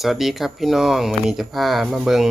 สวัสดีครับพี่น้องวันนี้จะพามาเบิง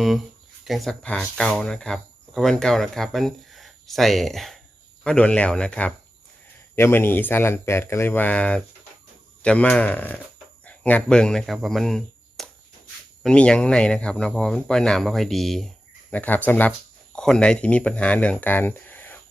เครื่องซักผ้าเก่านะครับเพราะวันเก่านะครับ มันใส่ข้าโดนแล้วนะครับ เดี๋ยววันนี้อีสานลันแปดก็เลยว่าจะมางัดเบิงนะครับ ว่ามันมันมียังในนะครับเนาะเพราะมันปล่อยน้ำไม่ค่อยดีนะครับสำหรับคนใดที่มีปัญหาเรื่องการ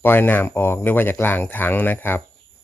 ปล่อยน้ำออกหรือว่าอยากล้างถังนะครับ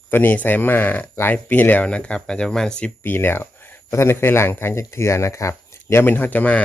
ตัวนี้ใส่มาหลายปีแล้วนะครับอาจจะประมาณสิบปีแล้ว เพราะท่านเคยล้างทางจากเถื่อนะครับ เดี๋ยวเป็นเขาจะมา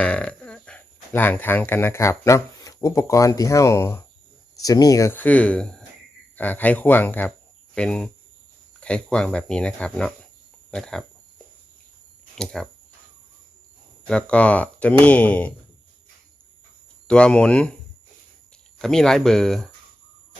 ล้างทางกันนะครับเนาะอุปกรณ์ที่เฮาจะมีก็คืออ่าไขควงครับ เป็นไขควงแบบนี้นะครับเนาะนะครับนี่ครับ แล้วก็จะมีตัวหมุนก็มีหลายเบอร์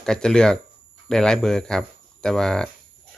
ก็จะเลือกได้หลายเบอร์ครับ แต่ว่า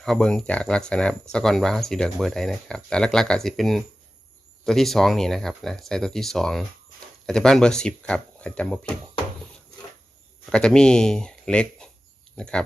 เขาเบิงจากลักษณะสกอนว่าสีเลือกเบอร์ใดนะครับ แต่ลักๆก็สิเป็นตัวที่สองนี่นะครับนะใส่ตัวที่สองอาจจะบ้านเบอร์สิบครับถ้าจำบ่ผิดก็จะมีเล็กนะครับ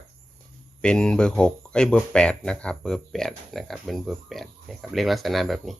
เป็นเบอร์หกเอ้ยเบอร์แปดนะครับ เบอร์แปดนะครับ เป็นเบอร์แปดนะครับเลขลักษณะแบบนี้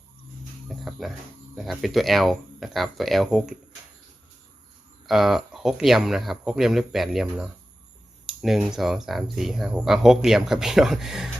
นะครับนะนะครับเป็นตัว L นะครับตัว L หกเอ่อหกเหลี่ยมนะครับหกเหลี่ยมหรือแปดเหลี่ยมเนาะ หนึ่งสองสามสี่ห้าหกอะหกเหลี่ยมครับพี่น้อง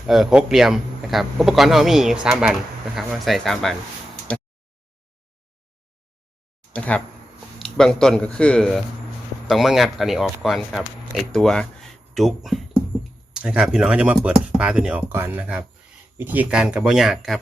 เออหกเหลี่ยมนะครับอุปกรณ์เรามีสามอันนะครับมาใส่สามอันนะครับเบื้องต้นก็คือต้องมางัดอันนี้ออกก่อนครับไอตัวจุกนะครับ พี่น้องก็จะมาเปิดฝาตัวนี้ออกก่อนนะครับ วิธีการกับบยากครับ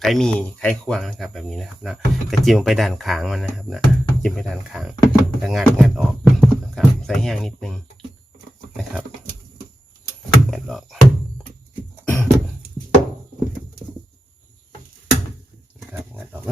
ใครมีใครควงนะครับ แบบนี้นะครับนะกระจิ้มไปด้านขางมันนะครับนะจิ้มไปด้านขางแล้วงัดงัดออกนะครับใส่แห้งนิดนึง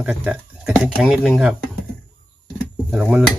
มันก็จะกระจะแข็งนิดนึงครับงัดออกมาเลยน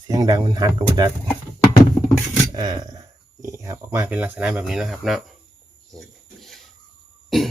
เสียงดังมันหักกับดัดอ่านี่ครับออกมาเป็นลักษณะแบบนี้นะครับเนาะ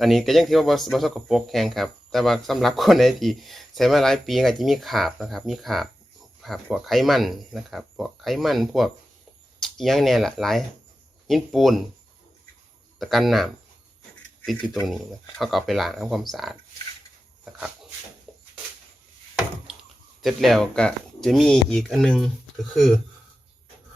อันนี้ก็ยังถือว่าบอบสกปรกแข็งครับ แต่ว่าสำหรับคนในที่ใช้มาหลายปีก็จะมีขาบนะครับ มีขาบขาบพวกไขมันนะครับพวกไขมันพวกยังแน่ละหลายหินปูนตะกันน้ำติดอยู่ตรงนี้นะเขาก็เอาไปล้างทำความสะอาดนะครับ เสร็จแล้วก็จะมีอีกอันนึงก็คือ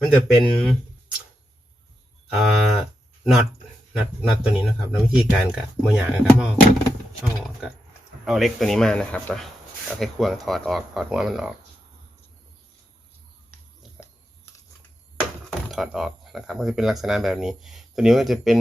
มันจะเป็นอ่าน็อตน็อตน็อตตัวนี้นะครับแล้ววิธีการกับบางอย่างนะครับเอาเอาก็เอาเล็กตัวนี้มานะครับนะเอาให้ควงถอดออกถอดหัวมันออก ถอดออกนะครับ ก็จะเป็นลักษณะแบบนี้ ตัวนี้ก็จะเป็น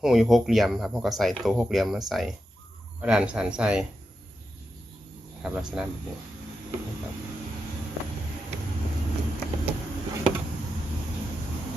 หูยหกเหลี่ยมครับพวกก็ใส่ตัวหกเหลี่ยมมาใส่กระดานสันใส่ครับลักษณะแบบนี้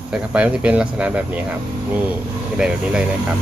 ใส่เข้าไปก็จะเป็นลักษณะแบบนี้ครับ นี่ก็ได้แบบนี้เลยนะครับ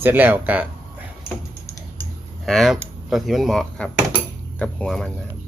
เสร็จแล้วก็หาตัวที่มันเหมาะครับ กับหัวมันนะครับ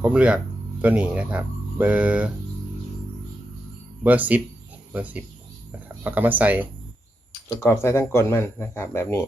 ผมเลือกตัวนี้นะครับ เบอร์เบอร์สิบเบอร์สิบนะครับเอากลับมาใส่ประกอบใส่ทั้งกลมันนะครับ แบบนี้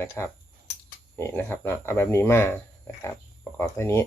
นะครับนี่นะครับเนาเอาแบบนี้มานะครับประกอบใส่นี้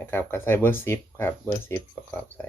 นะครับก็ใส่เบอร์สิบครับเบอร์สิบประกอบใส่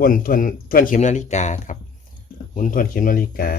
วนทวนทวนเข็มนาฬิกาครับหมุนทวนเข็มนาฬิกา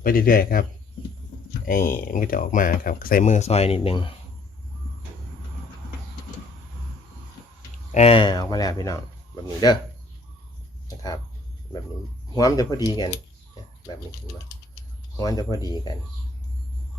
ไปเรื่อยๆครับไอ้มันก็จะออกมาครับ ใส่มือซอยนิดนึงอ่าออกมาแล้วพี่น้องแบบนี้เด้อ นะครับ แบบนี้หัวมันจะพอดีกันนะแบบนี้เห็นไหมหัวมันจะพอดีกัน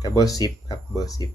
กับเบอร์สิบครับเบอร์สิบ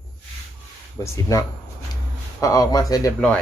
เบอร์สิบเนาะพอออกมาเสร็จเรียบร้อย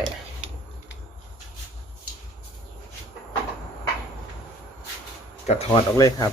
ก็ถอดออกเลยครับ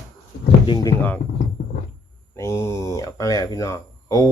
ดึงดึงออก นี่ออกมาแล้วพี่น้อง โอ้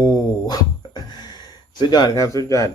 สุดยอดครับ สุดยอด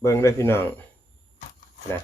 เบิ้งเลยพี่น้อง นะ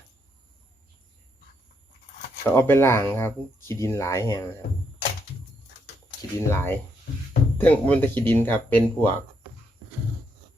เขาเอาไปล้างครับ ขี้ดินหลายแห่งครับ ขี้ดินหลายถึงมันจะขี้ดินครับ เป็นพวก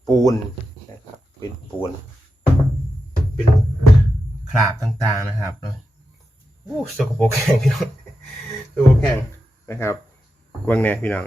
ปูนนะครับ เป็นปูน เป็นคราบต่างๆนะครับเนาะโอ้สกปรกแข็งพี่น้องสกปรกแข็งนะครับเบื้องแน่พี่น้อง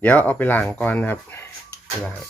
เดี๋ยวเอาไปล้างก่อนนะครับล้าง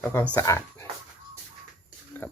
ทำความสะอาดครับ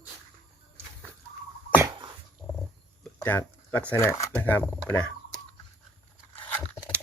จาก ลักษณะนะครับนะ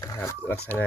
นะครับลักษณะ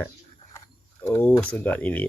โอ้ สุดยอดอีหลี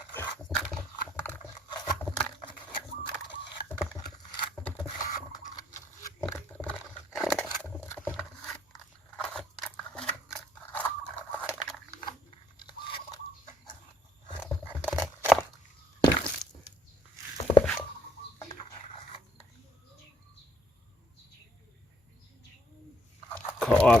ออก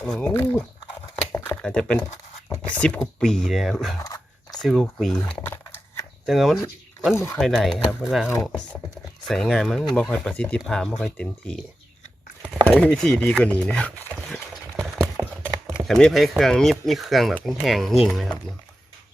โอ้อาจจะเป็นสิบกว่าปีแล้วสิบกว่าปี แต่ว่ามันมันบ่ค่อยได้ครับ เวลาเราใส่งานมันบ่ค่อยประสิทธิภาพบ่ค่อยเต็มที่ถ้ามีวิธีดีกว่านี้นะแต่มีไพ่เครื่องมีมีเครื่องแบบแห้งๆยิงนะครับ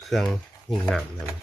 เครื่องยิ่งน้ำนะครับ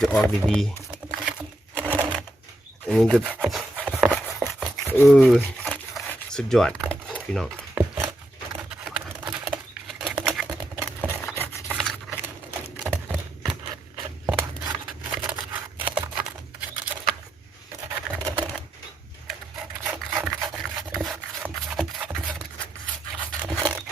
จะออกดีๆอันนี้ก็เออสุดยอด พี่น้อง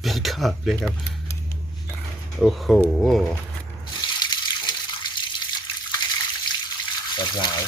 เป็นขาบเลยครับ โอ้โหแบบหลาย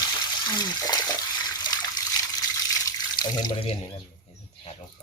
ต้องเห็นบริเวณนี้นั่นเห็น ขาดลงไป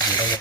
ดีได้เลย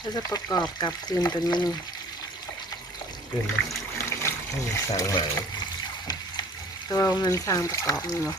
ก็จะประกอบกับคืนเป็นเมนูขึ้นนะให้มันสั่งหมายตัวมันสร้างประกอบมันบ่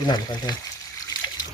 ที่หนังกันเถอะ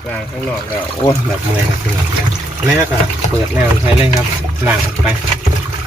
ล้างข้างนอกแล้วโอ้ยแบบเมื่อยครับพี่น้องนะแรกอะเปิดแนวใช้เลยครับล้างออกไป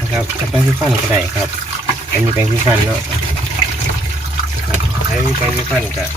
นะครับจะแป้งที่ฟันก็ได้ครับ อันนี้แป้งที่ฟันเนาะครับใช้แป้งที่ฟันกับ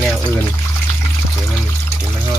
แนวอื่นหรือมันหรือมันก็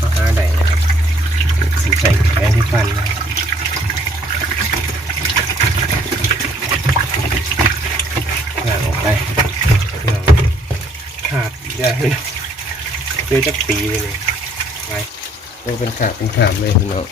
ก็หาได้นะครับสีใส่แป้งที่ฟันนะล้างออกไปพี่น้องขาดใหญ่ เยอะจะปีเลยนี่ยไปโอ้เป็นขาดเป็นขามเลยพี่น้อง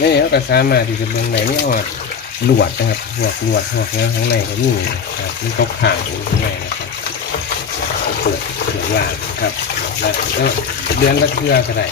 นี่เขาก็สามารถที่จะเบิ่งในนี่ออกหลวดนะครับหวกหลวดหวกแล้วข้างในก็มีนะครับมันตกข่างอยู่ข้างในนะครับเปิดเปิดว่างครับแล้วเดือนละเทื่อก็ได้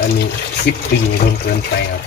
อันนี้สิบปีโดนเกินไปครับ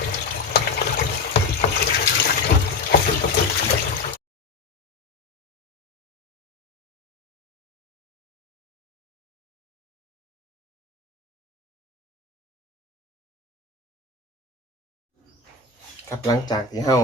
ครับหลังจากที่เฮา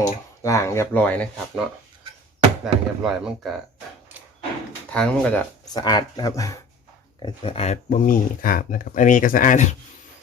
ล้างเรียบร้อยนะครับ เนาะล้างเรียบร้อยมันก็ทั้งมันก็จะสะอาดนะครับก็สะอาดบ่มีคราบนะครับ อันนี้ก็สะอาด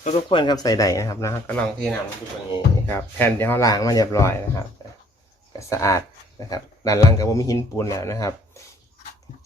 ก็ทุกคนครับใส่ใดนะครับนะก็ลองที่น้ำที่ตรงนี้นะครับแผ่นที่เขาล้างมาเรียบร้อยนะครับก็สะอาดนะครับ ด้านล่างก็บ่มีหินปูนแล้วนะครับ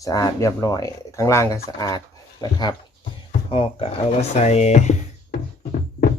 สะอาดเรียบร้อย ข้างล่างก็สะอาดนะครับหอกก็เอามาใส่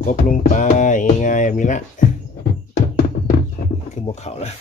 กบลงไปง่ายๆแบบนี้ละ คือบวกเขาละ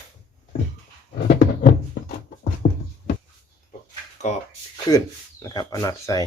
ประกอบขึ้นนะครับเอาน็อตใส่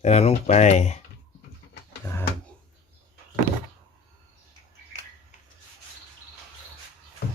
แล้วลงไปนะครับ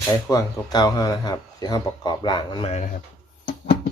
ใช้ข่วงตัวเก่าห้านะครับที่ห้าประกอบหลังมันมานะครับ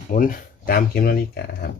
หมุนตามเข็มนาฬิกาครับ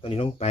ตัวนี้ลงไป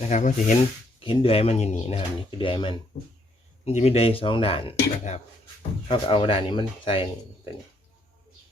นะครับมันจะเห็นเห็นเดือยมันอยู่นี่นะครับนี่คือเดือยมัน มันจะมีเดือยสองด่านนะครับเขาก็เอาด่านนี้มันใส่นี่ตัวนี้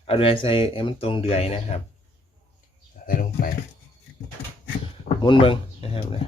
เอาเดือยใส่ให้มันตรงเดือยนะครับใส่ลงไปหมุนเบิ้งนะครับนะ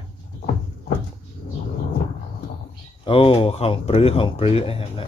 โอ้ของปรื้อของปรื้อนะครับนะ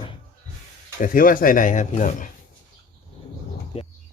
แต่ถือว่าใส่ได้ครับพี่น้อง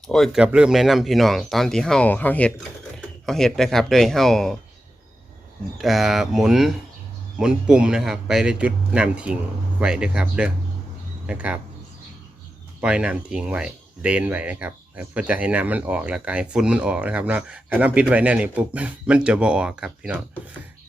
โอ้ยเกือบลืมแนะนำพี่น้อง ตอนที่เฮาเฮาเฮ็ดเฮาเฮ็ดนะครับโดยเฮาเอ่อหมุน หมุนปุ่มนะครับ ไปในจุดนำทิ้งไว้เด้อครับ เด้อนะครับ ปล่อยน้ำทิ้งไว้เดนไว้นะครับเพื่อจะให้น้ำมันออกแล้วก็ให้ฝุ่นมันออกนะครับเนาะถ้าน้ำปิดไว้แน่นี่ปุ๊บมันจะบ่ออกครับพี่น้อง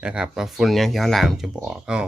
นะครับฝุ่นยังที่เขาล้ามจะบ่ออกเอา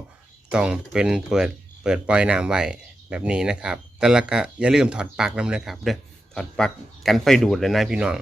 ต้องเป็นเปิดเปิดปล่อยน้ำไว้แบบนี้นะครับ แต่ละก็อย่าลืมถอดปลั๊กน้ำนะครับเด้อถอดปลั๊กกันไฟดูดเลยนะพี่น้อง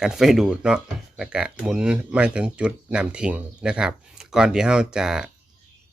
กันไฟดูดเนาะแล้วก็หมุนมาถึงจุดน้ำทิ้งนะครับ ก่อนที่เราจะ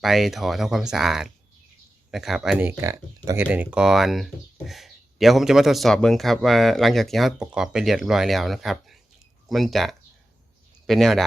ไปถอดทำความสะอาดนะครับ อันนี้ก็ต้องเฮ็ดอันนี้ก่อน เดี๋ยวผมจะมาทดสอบเบิ่งครับว่าหลังจากที่เราประกอบไปเรียบร้อยแล้วนะครับ มันจะเป็นแนวใด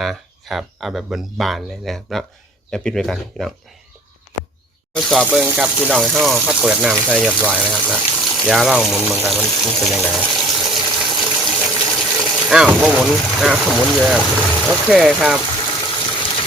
นะครับเอาแบบบานๆเลยนะครับเนาะเดี๋ยวปิดไว้กันพี่น้องทดสอบเบิ่งครับพี่น้องเขาเขาเปิดน้ำใส่เรียบร้อยนะครับนะเดี๋ยวลองหมุนเบิ่งกันมันมันเป็นยังไงอ้าวบ่หมุนอ้าวหมุนเยอะโอเคครับ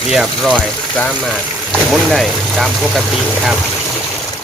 เรียบร้อยสามารถมุนได้ตามปกติครับ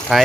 ใช้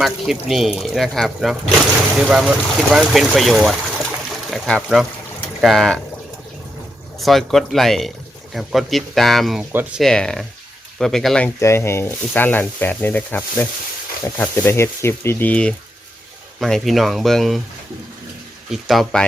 มักคลิปนี้นะครับเนาะคิดว่าคิดว่าเป็นประโยชน์นะครับเนาะกะซอยกดไลค์กับกดติดตามกดแชร์เพื่อเป็นกำลังใจให้อีสานหลานแปดนี่นะครับเด้อนะครับ จะได้เฮ็ดคลิปดีๆ มาให้พี่น้องเบิ่งอีกต่อไป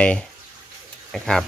นะครับ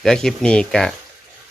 เดี๋ยวคลิปนี้กะ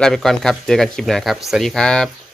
ลาไปก่อนครับ เจอกันคลิปหน้าครับ สวัสดีครับ